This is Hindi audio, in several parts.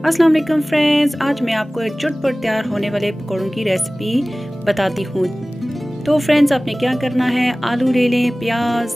अस्सलाम वालेकुम फ्रेंड्स, आज मैं आपको एक चुटपुट तैयार होने वाले पकौड़ों की रेसिपी बताती हूँ। तो फ्रेंड्स, आपने क्या करना है? आलू ले लें, प्याज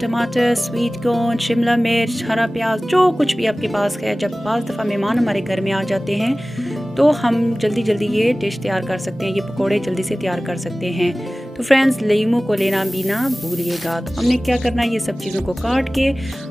टमाटर, स्वीट कॉर्न, शिमला मिर्च, हरा प्याज, जो कुछ भी आपके पास है, जब पाँच दफ़ा मेहमान हमारे घर में आ जाते हैं तो हम जल्दी जल्दी ये डिश तैयार कर सकते हैं, ये पकोड़े जल्दी से तैयार कर सकते हैं। तो फ्रेंड्स, लीमू को लेना भी ना भूलिएगा। तो हमने क्या करना है, ये सब चीज़ों को काट के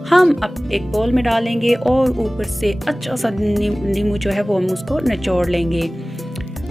हम अब एक बोल में डालेंगे और ऊपर से अच्छा सा लीमू जो है वो हम उसको निचोड़ लेंगे।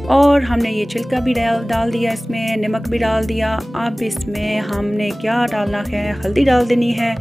और हमने ये छिलका भी डाल डाल दिया इसमें, नमक भी डाल दिया। अब इसमें हमने क्या डालना है? हल्दी डाल देनी है।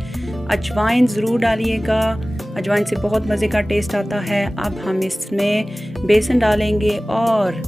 अजवाइन ज़रूर डालिएगा। अजवाइन से बहुत मज़े का टेस्ट आता है। अब हम इसमें बेसन डालेंगे और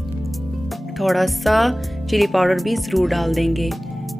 थोड़ा सा चिली पाउडर भी ज़रूर डाल देंगे।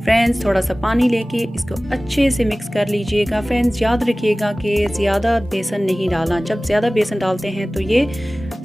फ्रेंड्स थोड़ा सा पानी लेके इसको अच्छे से मिक्स कर लीजिएगा। फ्रेंड्स याद रखिएगा कि ज़्यादा बेसन नहीं डालना। जब ज़्यादा बेसन डालते हैं तो ये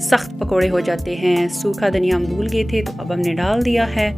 सख्त पकोड़े हो जाते हैं। सूखा धनिया हम भूल गए थे तो अब हमने डाल दिया है।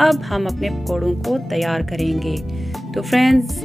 अब हम अपने पकौड़ों को तैयार करेंगे। तो फ्रेंड्स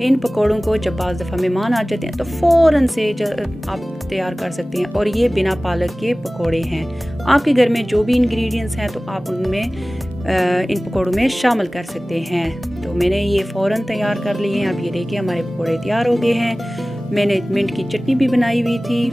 इन पकौड़ों को जब बाज़ दफ़ा मेहमान आ जाते हैं तो फ़ौर से आप तैयार कर सकते हैं और ये बिना पालक के पकौड़े हैं। आपके घर में जो भी इंग्रेडिएंट्स हैं तो आप उनमें इन पकौड़ों में शामिल कर सकते हैं। तो मैंने ये फ़ौर तैयार कर लिए हैं। अब ये देखिए, हमारे पकौड़े तैयार हो गए हैं। मैंने मिंट की चटनी भी बनाई हुई थी।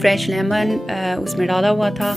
फ्रेश लेमन उसमें डाला हुआ था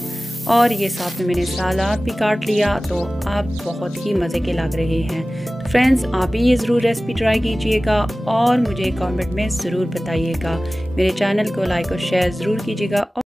और ये साथ में मैंने सलाद भी काट लिया तो आप बहुत ही मज़े के लग रहे हैं। तो फ्रेंड्स, आप भी ये ज़रूर रेसिपी ट्राई कीजिएगा और मुझे कमेंट में ज़रूर बताइएगा। मेरे चैनल को लाइक और शेयर ज़रूर कीजिएगा